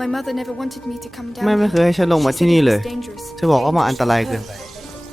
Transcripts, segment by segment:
My mother never wanted me to come down. แม่ไม่เคยให้ฉันลงมา She ที่ said นี่ it เลย was dangerous. เธอบอกว่ามันอันตรายเกินไป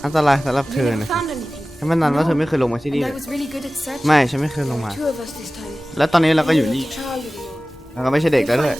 อันตรายสำหรับเธ We อ never นะ found anything. ทำไมนานว่าเธอไม่เคยลงมาที่นี่ And เล I ย was really good at searching. ไม่ ฉันไม่เคยลงมา Two of us this time. และตอนนี้เราก็อยู่นี่ Not a child anymore. แล้วก็ไม่ใช่เด็กแล้วด้วย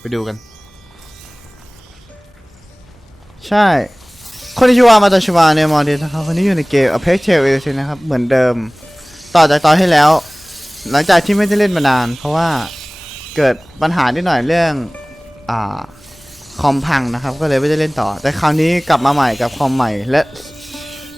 ไปดูกัน ใช่คนที่ชื่อว่ามาตาชิวาเนมอดีนะครับคนนี้อยู่ในเกม Apex Trails นะครับ เหมือนเดิม ต่อจากตอนที่แล้ว หลังจากที่ไม่ได้เล่นมานาน เพราะว่าเกิดปัญหานิดหน่อยเรื่องอ่า คอมพังนะครับ ก็เลยไม่ได้เล่นต่อ แต่คราวนี้กลับมาใหม่กับคอมใหม่ และ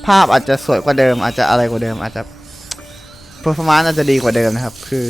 ภาพอาจจะสวยกว่าเดิม อาจจะอะไรกว่าเดิม อาจจะ performance อาจจะดีกว่าเดิมนะครับ คือ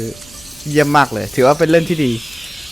เยี่ยมมากเลย ถือว่าเป็นเรื่องที่ดี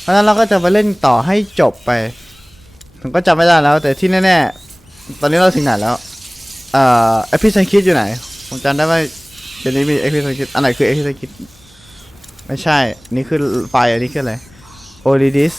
เพราะฉะนั้นเราก็จะมาเล่นต่อให้จบไป ผมก็จำไม่ได้แล้ว แต่ที่แน่ๆ ตอนนี้เราถึงไหนแล้ว เอ่อเอพิซันคิดอยู่ไหน ผมจำได้ว่าเดี๋ยวนี้มีเอพิซันคิดอันไหนคือเอพิซันคิดไม่ใช่ นี่คือไฟอันนี้คืออะไรโอริดิส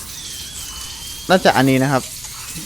น่าจะอันนี้นะครับ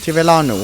ที่ไปล่อหนู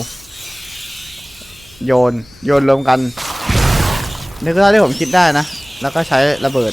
โยนโยนรวมกันนี่คือที่ผมคิดได้นะ แล้วก็ใช้ระเบิด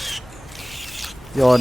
โยน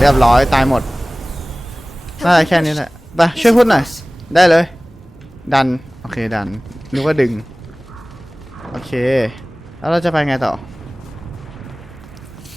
เรียบร้อยตายหมดน่าจะแค่นี้แหละไปช่วยพูดหน่อย ได้เลย ดัน โอเคดันนึกว่าดึง โอเค แล้วเราจะไปไงต่อ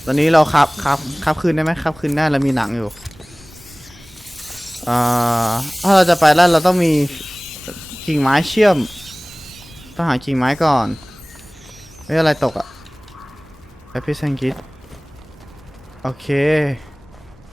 ตอนนี้เราขับขับขับคืนได้ไหมขับคืนได้เรามีหนังอยู่ อ่าถ้าเราจะไปแล้วเราต้องมีกิ่งไม้เชื่อม ต้องหากิ่งไม้ก่อนเฮ้ยอะไรตกอะไปพิซังกิดโอเค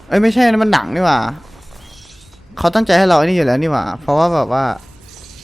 เอ้ยไม่ใช่นะมันหนังนี่หว่า เขาตั้งใจให้เราไอ้นี่อยู่แล้วนี่หว่า เพราะว่าแบบว่า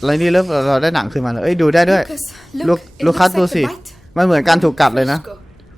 อะไรนี่เริ่มเราได้หนังขึ้นมาเลยเอ้ยดูได้ด้วย Lucas, Look- look, it look looks at like the Lucy. bite. มันเหมือนการถูกกัดเลยนะ Fresco.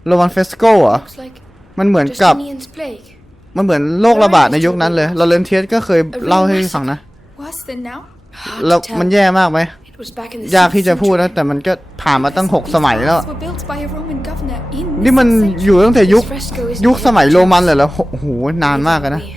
โรมันเฟสโกเหรอ Looks like มันเหมือนกับ Justinian's plague. มันเหมือนโรคระบาดในยุคนั้นเลยเราเลนเทียสก็เคยเล่าให้ฟังนะ Worse than now? Hard แล้ว to tell. มันแย่มากไหม It was back in the ยากที่ sixth จะพูด century. นะ แต่มันก็ผ่านมาตั้งหกสมัยแล้ว These were built by a Roman governor in นี่มัน the sixth อยู่ตั้งแต่ยุค This fresco is ยุค the สมัย legend. โรมันเลยแล้วโอ้โห นานมากอะนะ We-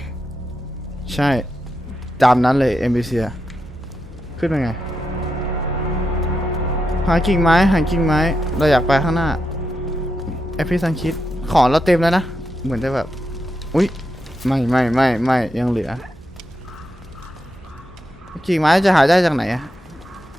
ใช่ตามนั้นเลยเอ็มบีซีขึ้นมาไง หากิ่งไม้หากิ่งไม้ เราอยากไปข้างหน้าเอพิซันคิด ของเราเต็มแล้วนะ เหมือนจะแบบ อุ้ย ไม่ไม่ไม่ไม่ยังเหลือกิ่งไม้จะหาได้จากไหนอะ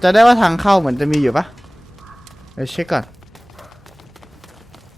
จะได้ว่าทางเข้าเหมือนจะมีอยู่ปะเดี๋ยวเช็คก่อน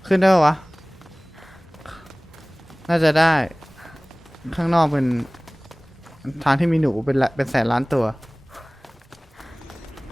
ขึ้นได้ปะวะ น่าจะได้ ข้างนอกเป็นทางที่มีหนูเป็นละเป็นแสนล้านตัว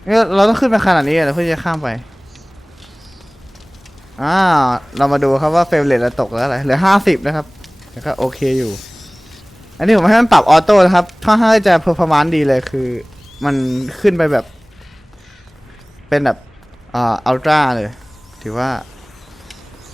เนี่ยเราต้องขึ้นไปขนาดนี้เหรอเพื่อจะข้ามไปอ่าเรามาดูครับว่าเฟรมเรทเราตกแล้วอะไรเหลือห้าสิบนะครับ แต่ก็โอเคอยู่ อันนี้ผมให้มันปรับออโต้นะครับค่อนข้างที่จะเพอร์ฟอร์มานซ์ดีเลยคือ มันขึ้นไปแบบ เป็นแบบอ่าอัลตร้าเลย ถือว่า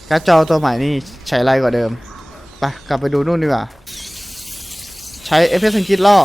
การ์ดจอตัวใหม่นี่ใช้ไรกว่าเดิมไปกลับไปดูนู่นดีกว่า ใช้เอฟเฟกต์คิดล่อ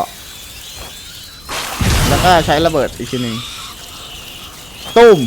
แล้วก็ใช้ระเบิดอีกทีหนึ่งตุ้ม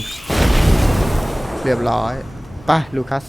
เรียบร้อย ไปลูคัส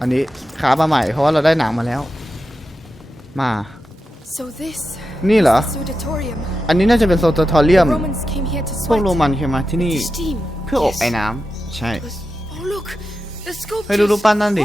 อันนี้ขามาใหม่เพราะว่าเราได้หนังมาแล้ว มา So this นี่เหรอ is Sudatorium. อันนี้น่าจะเป็นโซโตทอเรียม The Romans came here to พวก sweat. โรมันเคยมาที่นี่ The steam. เพื่ออบ Yes. ไอ้น้ำใช่ Was- Oh look, the ให้ดูรูป sculptures. ปั้นนั่นดิ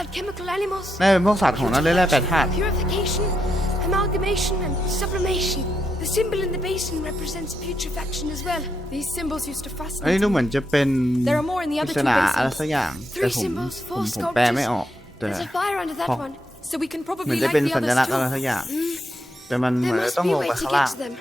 Alchemical animals. น่าเป็นพวกสัตว์ของนั่นได้แร่แปดธาตุ Purification, amalgamation, and sublimation. The symbol in the basin represents putrefaction as well. These symbols used to อัน fascinate นี้ดู me. เหมือนจะเป็น There are more in the ป other ริศ two นา basins. อะไรสักอย่าง แต่ Three ผม symbols, ผ four มผมแปลไม่ sculptures. ออกแต่ There's a fire under that Oh. one. So we can เหมือน probably จะ light เป็น the สัญ others ลักษณ์อะไร too. สักอย่าง Mm, แต่มันเหมื there อนจะ must ต้อง be ล a ง way ไป to ข้าง get ล่าง to them.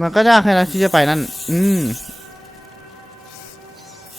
มันก็ยากแค่นั้นที่จะไปนั่น อืม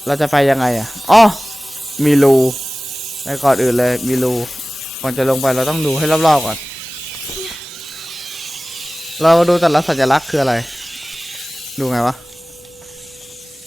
เราจะไปยังไงอะอ๋อมีรูแต่ก่อนอื่นเลย มีรู ก่อนจะลงไปเราต้องดูให้รอบๆก่อน เรามาดูแต่ละสัญลักษณ์คืออะไร ดูไงวะ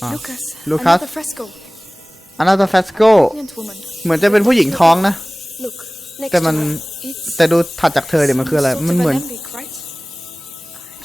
Ah. Lucas, Lucas. another fresco. อันนั้นตัวแฟสโก Pregnant woman. เหมือนจะเป็นผู้หญิงท้องนะ Look, next แต่มัน to her. It's แต่ดูถัดจากเธอเดี๋ยวมันคืออะไร some มัน sort เห of มือน an alembic, right?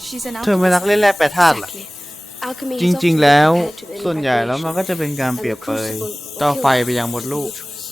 She's an เธอเป็นนัก alchemist. เล่นแร่แปรธาตุเหรอ Exactly. Alchemy จ is ริง often ๆแล้ว compared to the ส่วนใหญ่แล้วมัน vibration ก็จะเป็นการ and เปรียบ the เปย crucible ต่อ will ไฟ kill ไปยังมดลูก uterus.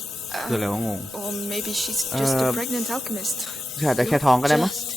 คืออะไรวะงง Or maybe she's just Uh, a pregnant alchemist. อาจจะแค่ท้องก็ได้มั้ง Just.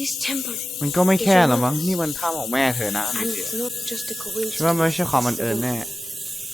This temple, มันก็ไม่แค่หรอกมั้งนี่มันถ้ำของแม่เธอนะอัน and นี้ it's not just a ฉันว่า coincidence. มันไม่ใช่ความบังเอิญแน่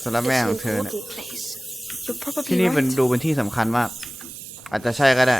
สำหรับ It's แม่ an ของเธอเนี่ย important place. You're probably ที่นี่เป็น right. ดูเป็นที่สำคัญมาก อาจจะใช่ก็ได้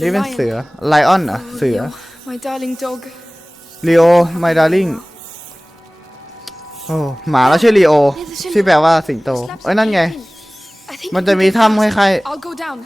นี่เป็นเสือ ไลออนเหรอ Oh, เสือ Leo, My darling dog. ลีโอ my darling โอ้หมาแล้วชื่อลีโอ ที่แปลว่าสิงโต เอ้ย นั่นไง I think มัน we จะ can มี get ถ้ำค past. ล้าย I'll go down.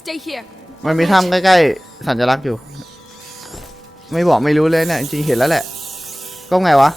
Stay here. ๆมันมีถ้ำใกล้ๆ สัญลักษณ์อยู่ ไม่บอกไม่รู้เลยเนี่ย จริงๆเห็นแล้วแหละ ก้มไงวะ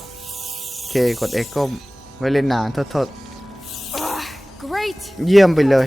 โอเค กด X ก้ม ไม่เล่นนานโทษ Great. ๆเยี่ยมไปเลย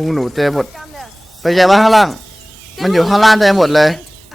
พุงหนูเต็มหมด Down there. ไปใจว่าข้างล่าง มันอยู่ข้างล่างเต็มหมดเลย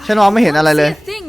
ฉันมองไม่เห็นอะไรเลย See a thing.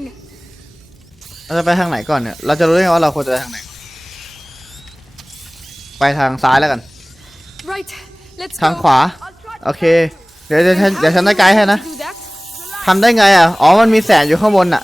เราจะไปทางไหนก่อนเนี่ย เราจะรู้ได้ไงว่าเราควรจะไปทางไหน ไปทางซ้ายแล้วกัน Right. Let's ทาง go. ขวา โอเค เดี๋ยวเดี๋ยวฉันเดี๋ยวฉันได้ไกด์ให้นะ Do that. ทำได้ไงอะ อ๋อ มันมีแสงอยู่ข้างบนอะ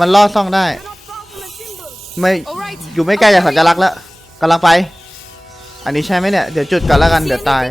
มันลอดซ่องได้ You're not far from a symbol. ไม่ Alright. อยู่ไม่ไกลจากสัญลักษณ์แล้วกำลังไป อันนี้ใช่ไหมเนี่ย เดี๋ยวจุดก่อนแล้วกัน เดี๋ยวตาย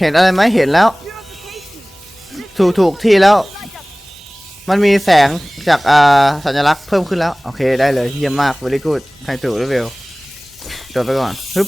เห็นอะไรไหมเห็นแล้ว Purification. ถูกถูกที่แล้ว มันมีแสงจากอ่าสัญลักษณ์เพิ่มขึ้นแล้ว โอเคได้เลยเยี่ยมมาก very good ทางถูกด้วยเวลจดไปก่อนฮึบ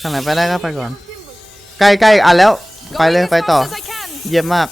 ทางไหนไปได้ก็ไปก่อน ใกล้ใกล้ๆอันแล้ว ไป Going เลย as ไปต่อ fast as I can. เยี่ยมมาก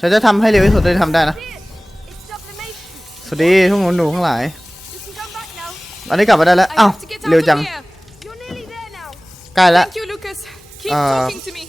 ฉันจะทำให้เร็วที่สุดที่ทำได้นะ It's sublimation. สวัสดีทุกคนหนูๆทั้งหลาย You can come back now. อันนี้กลับมาได้แล้ว I อ้าว have to get out เร็ว of จัง here. You're nearly there now. ใกล้แล้ว Thank you, Lucas. Keep เอ่อ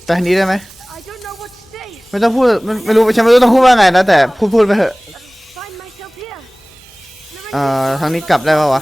talking to me. ไปทางนี้ได้ไหม I don't know what to say. ไม่ต้องพูดไม่ไม่รู้ฉันไม่รู้ต้องพูดว่าไงนะแต่พูดพูดไปเถอะ Find myself here. เอ่อทางนี้กลับได้ปะวะ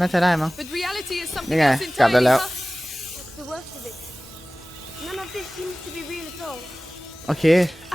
น่าจะได้มั้ง But reality is something นี่ไง else กลับได้ entirely. แล้ว huh? What's the worst of it? None of this seems to be real at all. โอเค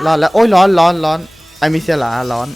ร้อนแล้ว โอ้ยร้อนร้อนร้อนไอมิเซียหลาร้อน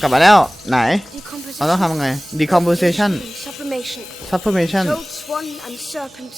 กลับมาแล้ว ไหน Decomposition. เราต้องทำไง decomposition Sublimation. sublimation Toad, swan, and serpent.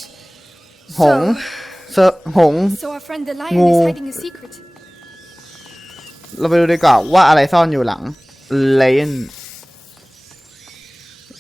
หง So, เซอร์หง So our friend the lion Ngu. is hiding a secret. เราไปดูดีกว่าว่าอะไรซ่อนอยู่หลังเลน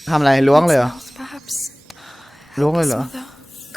ทำอะไรล้วงเลยเหรอ Smells, perhaps. ล้วงเลยเหรอ Mother.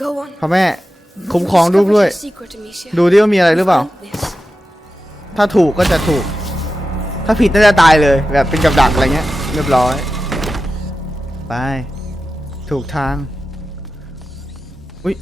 go on. พ่อแม่คุ้มครองลูก Discovered ด้วย your secret, Amicia. ดูดิว่ามีอะไรหรือเปล่า Prevent this. ถ้าถูกก็จะถูก ถ้าผิดน่าจะตายเลยแบบเป็นกับดักอะไรเงี้ย เรียบร้อย ไป ถูกทาง อุ้ย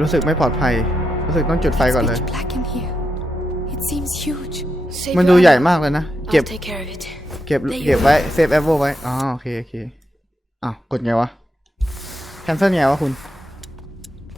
รู้สึกไม่ปลอดภัย รู้สึกต้องจุดไฟ It's ก่อนเลย pitch black in here. It seems huge. Save มัน your ดูใหญ่ honor. มากเลยนะ เก็บ I'll take care of it. เก็บ เก็บไว้ เซฟแอปเปิลไว้ อ๋อ โอเค โอเคอ้าวกดไงวะ แคนเซิลไงวะคุณ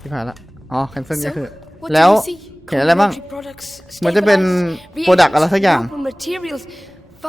ที่ผ่านละ อ๋อ แคนเซิลก็ So, คือ what do แล้ว you see? เห็นอะไรบ้าง Complementary products, เหมือนจะเป็น stabilized, product อะไรสักอย่าง reactions, noble materials,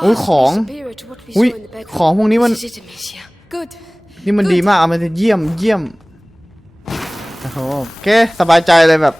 อุ๊ย vastly ของ superior to what we อุ้ย saw in the bedroom. ของพวกนี้มัน This is it, Amicia. Good. นี่มันดีมากเอามันจะเยี่ยม เยี่ยม โอ้โหโอเคสบายใจเลยแบบ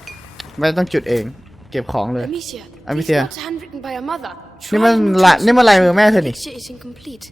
ไม่ต้องจุดเอง เก็บของเลย Amicia, Amicia. these notes handwritten by your mother. นี่มัน Try and ละ trace นี่มันลายมือแม่เธอ The นี่ picture is incomplete.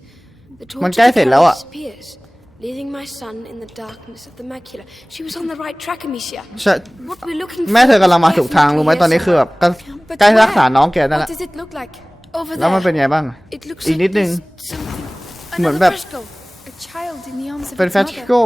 The มัน torch ใกล้ of the เสร็จแล้ว candle อะ disappears, leaving my son in the darkness of the macula. She was on the right track, Amicia. ใช่ What we're looking แม่ for เธอกำลังมา is ถูกทาง รู้ไหม definitely ตอนนี้ yes คือ or แบบก็ But ใกล้รัก where? ษาน้องแกนั่นแห What ละ does it look like? Over แล้วมันเป็น there. ไงบ้าง It looks อีก like นิดนึง there's something. เหมือน Another แบบ fresco. A child in the arms of เป็น its แฟช mother. โก้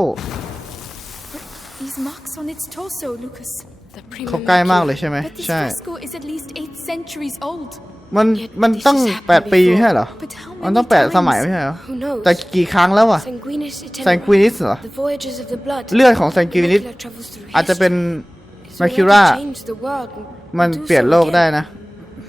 These marks on its torso, Lucas. The prima เขาใกล้มากเลย macula. ใช่ไหม But this ใช่ fresco is at least eight centuries old. มันมันต้องแปดปีไม่ใช่เหรอ But how มัน many ต้องแปดสมัย times? ไม่ใช่เหรอ Who knows? แต่กี่ครั้งแล้วอะ Sanguinis แซง itinera. ควินิสเหรอ The voyages of the blood. เลือดของแซงควินิส Macula travels through อาจจะเป็น history. It's มา meant คิ to ร่า change the world and มัน do เปลี่ยน so โลก again. ได้นะ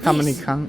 ทำมันอีกครั้ง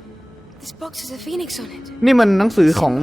This box has a phoenix on it. นี่มันหนังสือของ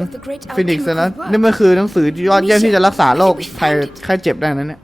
ฟินิกส์นะ นี่มันคือหนังสือที่ยอดเยี่ยมที่จะรักษาโรคภัยไข้เจ็บได้นะเนี่ย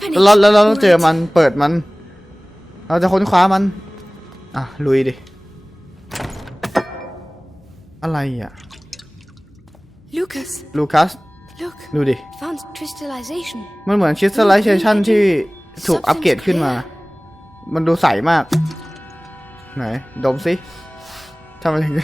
Open แล้ว it. แล้วเราต้องเจอ Right. มันเปิดมัน เราจะค้นคว้ามัน อะ ลุยดิ อะไรอะ Lucas, ลูคัส look. ดูดิ Found crystallization. มันเหมือนคริสตัลไลเซชันที่ถูกอัปเกรดขึ้นมา มันดูใสมาก ไหน ดมสิทำไมถึง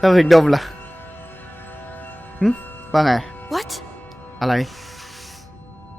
ทำไมถึงดมล่ะหึว่าไง What? อะไร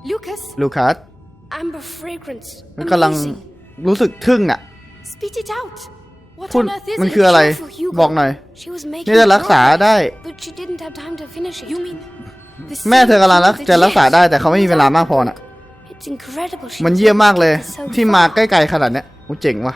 Lucas, ลูคัส Amber fragrance. มันกำลัง Amazing. รู้สึกทึ่งอะ spit it out. What พูด on earth is มัน it? คืออะไร Careful, Hugo. บอกหน่อย She was making นี่จะรักษา progress, ได้ But she didn't have time to finish it. You mean the แม่เธอกำลังรัก same จะ that รักษา yes. ได้แต่เขาไม่มีเวลามากพอน่ะ It's incredible. She มัน was เยี่ยม able มาก to เลย get this so ที่มา far. ใกล้ๆขนาดเนี้ยโอ้เจ๋งว่ะ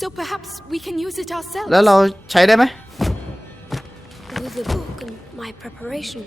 So perhaps we can use it ourselves. แล้วเราใช้ได้ไหม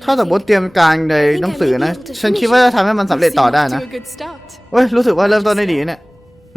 ถ้าสมมติเตรียมการในหนังสือนะ ฉันคิดว่าจะทำให้มันสำเร็จต่อได้ Seem off นะ to a good start. เฮ้ย รู้สึกว่าเริ่มต้นได้ดีเนี่ย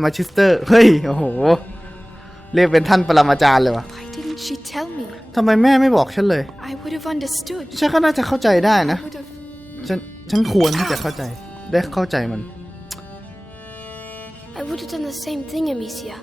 มาชิสเตอร์ เฮ้ย โอ้โห เรียกเป็นท่านปรมาจารย์เลยวะ Why didn't she tell me? ทำไมแม่ไม่บอกฉันเลย I would have understood. ฉันก็น่าจะเข้าใจได้นะ Would have. ฉัน ฉันควรที่จะเข้าใจ ได้เข้าใจมัน I would have done the same thing, Amicia.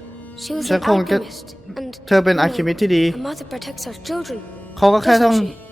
She was ฉัน an คงจะ alchemist, and เธอเป็นอาร์คิมิสที่ดี a mother protects her children. เขาก็แค่ต้อง Doesn't she?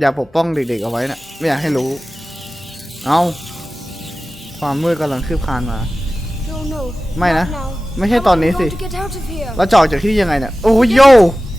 อย่าปกป้องเด็กๆเอาไว้นะไม่อยากให้รู้ เอาความมืดกำลังคืบคลานมา No, no. ไม่นะ not now. ไม่ใช่ How ตอน are นี้ we สิ going to get out of here? เราจะออกจากที่ยังไงเนี่ยโอ้ยโย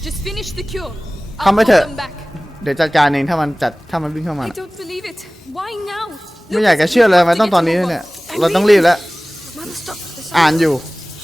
Just finish the cure. Come I'll with call her. them back. เดี๋ยวจัดการเองถ้ามันจัดถ้ามันวิ่งเข้ามา I น่ะ don't believe it. Why now? ไม่อยากจะเชื่อเลยมันต้องตอนนี้เลยเนี่ยเราต้องรีบแล้ว Mother stopped at the sign. อ่านอยู่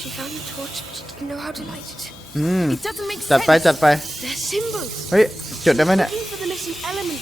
She found the torch, but she didn't know how to light it. อืม It doesn't make จัด sense. ไปจัดไป They're symbols. เฮ้ยจุดได้ไหมเนี่ย Looking for the missing element.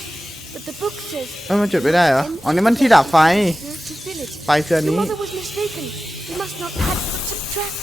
But the book says เอ้ยมันจุดไม่ได้เหรอ อ๋อ นี่มันที่ดับไฟ where to fill it. ไฟคืออัน Your นี้ mother was mistaken. You must not add but subtract.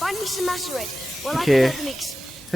Find me some macerate while Okay. I prepare the mix.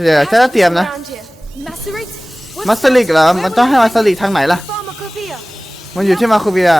เดี๋ยวฉันจะเตรียมนะ Around here. Macerate? What's มัสลิก that? เหรอ Where มัน will ต้อง I ให้ find มัสลิกทางไหนล่ะ Pharmacopoeia. มันอยู่ที่มาคูเบีย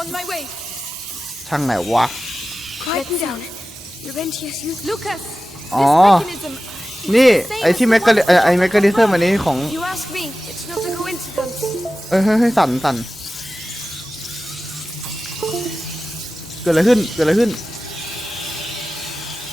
On my way. ทางไหนวะ Quiet down. Laurentius used Lucas. This Oh. mechanism. นี่ไอที่เมกะไอ้ไอเมกะดิเซอร์อันนี้ของ You ask me. It's not a coincidence. เอ้ยเฮ้ยเฮ้ยสั่นสั่นเกิดอะไรขึ้นเกิดอะไรขึ้น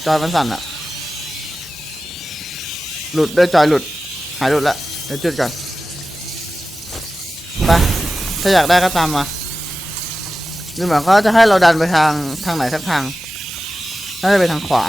จอยมันสั่นอะหลุดได้จอยหลุด หายหลุดละเดี๋ยวจุดก่อนไปถ้าอยากได้ก็ตามมานี่เหมือนเขาจะให้เราดันไปทางทางไหนสักทางน่าจะไปทางขวา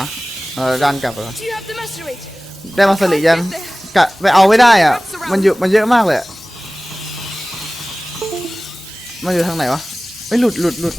เออดันกลับไปก่อน ได้มาสลิยังกะไปเอาไม่ได้อะ มันอยู่มันเยอะมากเลยอะมันอยู่ทางไหนวะไม่หลุดหลุดหลุด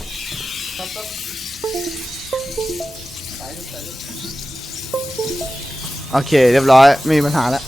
โอเค เรียบร้อยไม่มีปัญหาแล้ว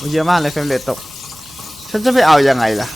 มันเยอะมากเลยเฟรมเรทตก ฉันจะไปเอายังไงล่ะ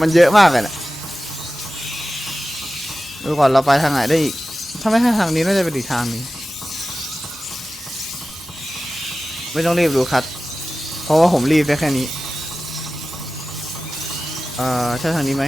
มันเยอะมากเลยนะดูก่อนเราไปทางไหนได้อีก ถ้าไม่ใช่ทางนี้น่าจะเป็นอีกทางนึง ไม่ต้องรีบดูคัด เพราะว่าผมรีบได้แค่นี้ เอ่อ ใช่ทางนี้ไหม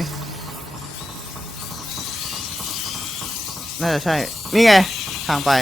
น่าจะใช่ นี่ไง ทางไป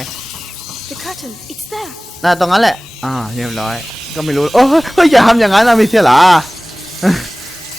The curtain. It's there. น่าตรงนั้นแหละ อ่า เรียบร้อย ก็ไม่รู้ โอ้เฮ้ยเฮ้ยอย่าทำอย่างนั้นนะมิเซียล่ะ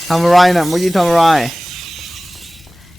ทำอะไรนะเมื่อกี้ทำอะไร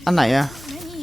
อันไหนอะ Many.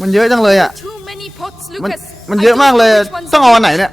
มันเยอะจังเลยอะ Too many pots, มัน Lucas. มัน I เยอะ don't มากเลย know อะ which one's ต้องเอาอันไหนเนี่ย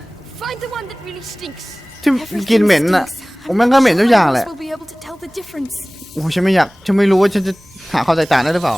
ที่ Everything กินเหม็นอะ stinks. ผมแม่งก็เหม็นทุกอย่างแหละ None of us will be able to tell the difference. โอ้โหฉันไม่อยากฉันไม่รู้ว่าฉันจะหาความแตกต่างได้หรือเปล่า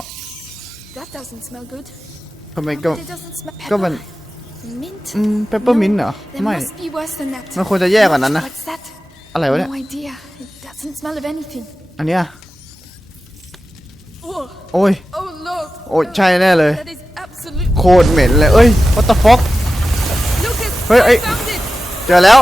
That doesn't smell good. ทำไมก็ But it doesn't smell ก็มัน pepper. Mint. อืมเปปเปอร์มินต์เหรอ There ไม่ must be worse than that. มันควรจะแย่กว่านั้นนะ What's that? อะไรวะเนี่ย No idea. It doesn't smell of anything. อันเนี้ย Oh, โอ้ย oh Lord. โอ้ยใช่แน่เลย That is absolute. โคตรเหม็นเลยเอ้ย what the fuck Lucas, Hey, I hey. found it. เจอแล้ว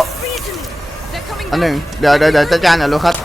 อัน back. หนึ่งเดี๋ยวเดี๋ยวเดี๋ยวจัดการเดี๋ยวรู้ครับ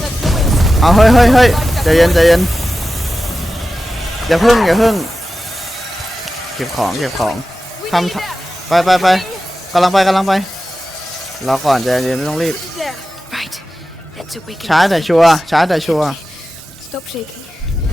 That's the way. เอาเฮ้ยเฮ้ยเฮ้ยใจเย็นใจเย็นอย่าพึ่งอย่าพึ่งเก็บของเก็บของ We Come, need come. that. ไปไปไปกำลังไปกำลังไปรอก่อนใจเย็นไม่ต้องรีบ Put it there. Right. Let's awaken. ช้าแต่ชัวร์ช้าแต่ชัวร์ Stop shaking.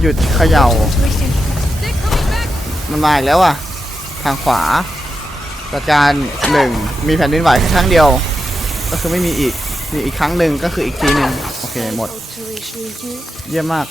หยุดเขย่า Don't waste any. They're coming back. มันมาอีกแล้วอะ ทางขวาจัดการหนึ่งมีแผ่นดินไหวแค่ครั้งเดียว ก็คือไม่มีอีก มีอีกครั้งหนึ่งก็คืออีกทีหนึ่งโอเคหมด เยี่ยมมาก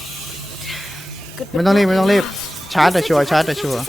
ไม่ต้องรีบไม่ต้องรีบชาร์จแต่ชัวร์ชาร์จแต่ชัวร์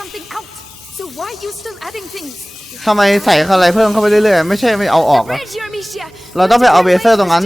ทำไมใส่อะไรเพิ่มเข้าไปเรื่อยๆ ไม่ใช่ไม่เอาออกเหรอเราต้องไปเอาเบเซอร์ตรงนั้น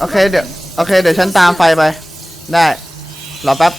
โอเคเดี๋ยวโอเคเดี๋ยวฉันตามไฟไป ได้รอแป๊บ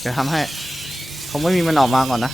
เดี๋ยวทำให้ผมไม่มีมันออกมาก่อนนะ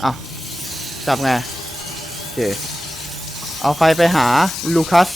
เอาจับไงโอเค เอาไฟไปหาลูคัส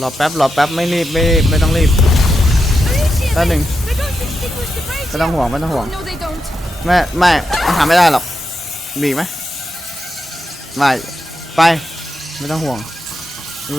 รอแป๊บรอแป๊บไม่รีบไม่ไม่ต้องรีบ Amicia, แป๊บหนึ่ง they don't extinguish the bread. ไม่ต้องห่วงไม่ต้องห่วง Oh, no, they don't. ไม่ไม่มันทำไม่ได้หรอกมีอีกไหมไม่ไปไม่ต้องห่วง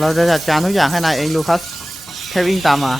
เราจะจัดการทุกอย่างให้นายเองลูคัสแค่วิ่งตามมา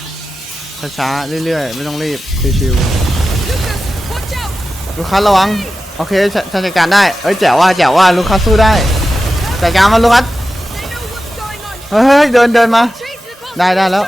ช้าๆเรื่อยๆ ไม่ต้องรีบชิว Lucas, watch out. ๆลูคัสระวัง โอเคฉันฉันจัดการได้เอ้ยแจ๋วว่าแจ๋วว่าลูคัสสู้ได้จัดการมันลูคัสเฮ้ยเฮ้ยเดินเดินมา Trace the box. Đây, đây, đó.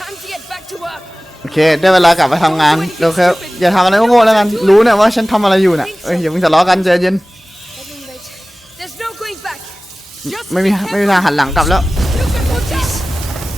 Time to get back to work. โอเคได้เวลากลับมาทำงานโอเคอย่าทำอะไรโง่ๆแล้วกันรู้เนี่ยว่าฉันทำอะไรอยู่น่ะเอ้ยอย่าเพิ่งทะเลาะกันใจเย็นไม่มีไม่มีทางหันหลังกลับแล้ว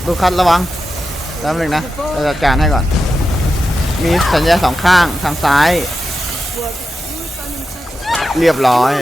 ลูกคัดระวังแป๊บนึงนะจัดการให้ก่อน มีสัญญาสองข้างทางซ้าย เรียบร้อย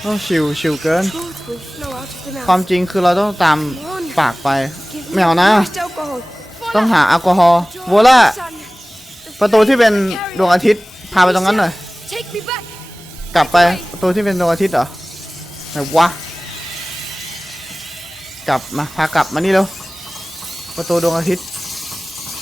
โอ้ชิวชิวเกิน ความจริงคือเราต้องตามปากไป Give ไม่เอานะ ต้องหาแอลกอฮอล์โวล่าประตูที่เป็นดวงอาทิตย์ พาไปตรงนั้นหน่อย กลับไปประตูที่เป็นดวงอาทิตย์เหรอไหนวะ กลับมาพากลับมานี่เร็วประตูดวงอาทิตย์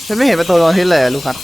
ฉันไม่เห็นประตูดวงอาทิตย์เลยลูกครับ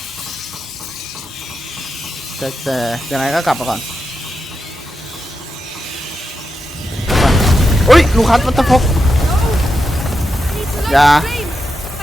แต่แต่ยังไงก็กลับมาก่อนอุ้ยลูกคัสวัตพก I need to light Yeah. the flame.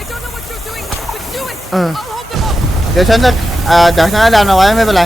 I don't know what you're doing, but do it. Uh. I'll hold them off. เดี๋ยวฉันจะเอ่อเดี๋ยวฉันจะดันเอาไว้ไม่เป็นไร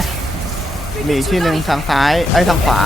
Maybe มีอีก too ที่หนึ่ง light. ทางซ้ายไอ้ยทางขวา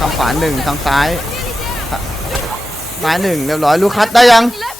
ทางขวาหนึ่งทางซ้าย Nearly there. ซ้ายหนึ่งเรียบร้อยลูกคัสได้ยัง Left.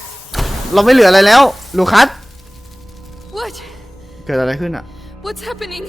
เราไม่เหลืออะไรแล้วลูกคัส What? เกิดอะไรขึ้นอะ What's happening?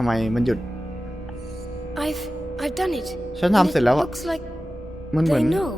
ทำไมมันหยุด I've I've done it. ฉัน And ทำเสร็จแล้ว it อะ looks like มันเหมือ they น know.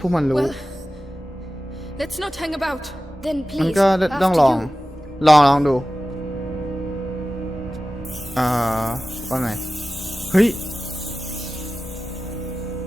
พวกมันรู้ Well, let's not hang about. Then มัน please. ก็ต้องลอง after you. ลองลองดูอ่าว่าไง เฮ้ย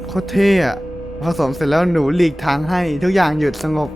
โคตรเท่อะผสมเสร็จแล้วหนูหลีกทางให้ ทุกอย่างหยุดสงบ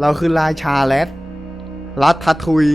เราคือราชาแรดรัฐทัทุย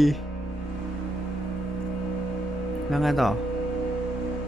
แล้วไงต่อ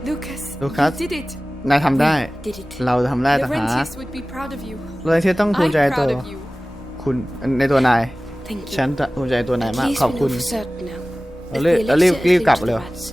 Lucas, Lucas? you did it. นายทำได้ Did it. เราทำได้ต่างหาก Laurentius would be proud of you. เลยที่ต้องภู I'm มิใจตัว proud of you. คุณในตัวนาย Thank you. ฉันจะภูมิใจตัวนาย At มาก least ขอบ we คุณ know for certain now. I'll If leave- the I'll leave- elixir is leave linked gap to the leo. rats,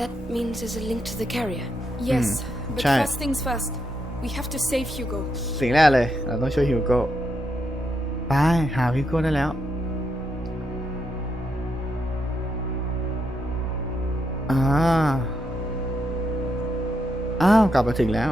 That means there's a link to the carrier. Yes, but Chai. first things first. We have to save Hugo. สิ่งแรกเลย เราต้องช่วยฮิวโก้ไปหาฮิวโก้ได้แล้ว อ่า อ้าว กลับมาถึงแล้ว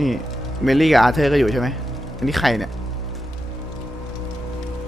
นี่เมลลี่กับอาร์เธอร์ก็อยู่ใช่ไหม อันนี้ใครเนี่ย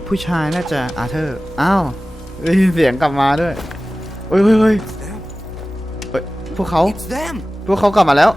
ผู้ชายน่าจะอาร์เธอร์ อ้าวได้ยินเสียงกลับมาด้วยเฮ้ยเฮ้ยเฮ้ยพวกเขา พวกเขากลับมาแล้ว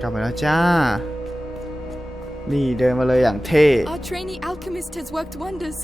กลับมาแล้วจ้า นี่เดินมาเลยอย่างเท่ Our trainee alchemist has worked wonders.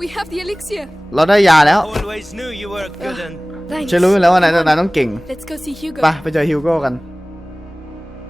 We have the elixir. เราได้ยาแล้ว Always knew you were a good un. Thanks. ฉันรู้อยู่แล้วว่านายนายต้องเก่ง Let's go see Hugo. ไปไปเจอฮิวโก้กัน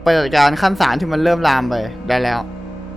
ไปจัดการขั้นสารที่มันเริ่มลามไปได้แล้ว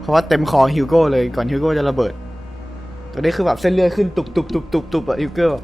เพราะว่าเต็มคอฮิวโก้เลยก่อนฮิวโก้จะระเบิดตัวนี้คือแบบเส้นเลือดขึ้นตุบตุบตุบตุบตุบอะฮิวโก้แบบ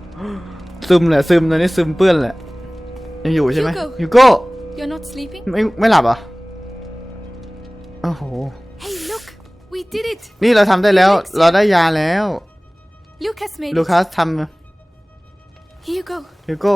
ซึมเลยซึมตอนนี้ซึมเปื้อนแหละยังอยู่ใช่ไหม Hugo ฮิวโก้ You're not sleeping? ไม่ไม่หลับเหรอะโอ้โห Hey, look! We did it! นี่เราทำได้แล้ว เราได้ยาแล้ว Lucas made ลู it. คัสท Here you go. ำฮิวโก้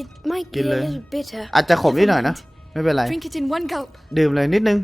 It might be Kill a her. little bitter. อาจจะขมนิดหน่อยนะ ไม่เป็นไร Drink it in one gulp. ดื่มเลยนิดนึง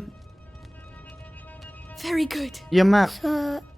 Very good. เยี่ยมมาก So,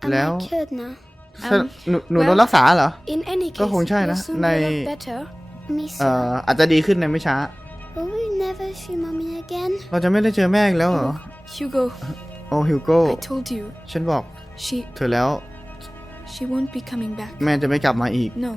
am Leo? I cured now? ถ้าหนูหนู well- โดนรักษาเหรอ In any Có case, hồn trai you'll nè, soon be a này- lot better. Misa, เอ่ออาจจะดีขึ้นในไม่ช้า will we never see mommy again? เราจะไม่ได้เจอแม่อีกแล้วเหรอ Hugo, โอ้ฮิวโก้ I told you. ฉันบอก She เธอแล้ว she won't be coming back. แม่จะไม่กลับมาอีก No.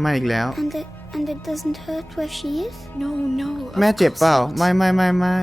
ไม่อีกแล้ว And it, and it doesn't hurt where she is? No, no. of แม่เจ็บ course เปล่า not. ไม่ไม่ไม่ไม่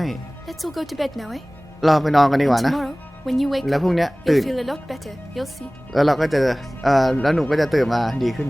Let's all go to bed now, eh? เราไปนอนกันดีกว่า And นะ tomorrow, when you wake แล้ว up, พรุ่งเนี้ยตื่ you'll น feel a lot better. You'll see. แล้วเราก็จะเอ่อแล้วหนูก็จะตื่นมาดีขึ้น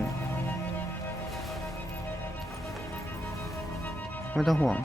ไม่ต้องห่วง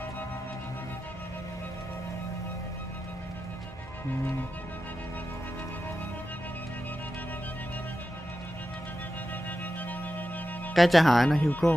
ใกล้จะหายนะฮิวโก้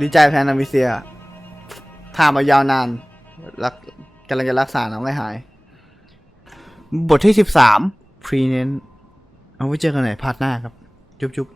ดีใจแทนนาวิเซียทามมายาวนานรักกำลังจะรักษาน้องให้หาย บทที่สิบสามพรีเนนเอาไว้เจอกันไหนพาร์ทหน้าครับ จุ๊บจุ๊บ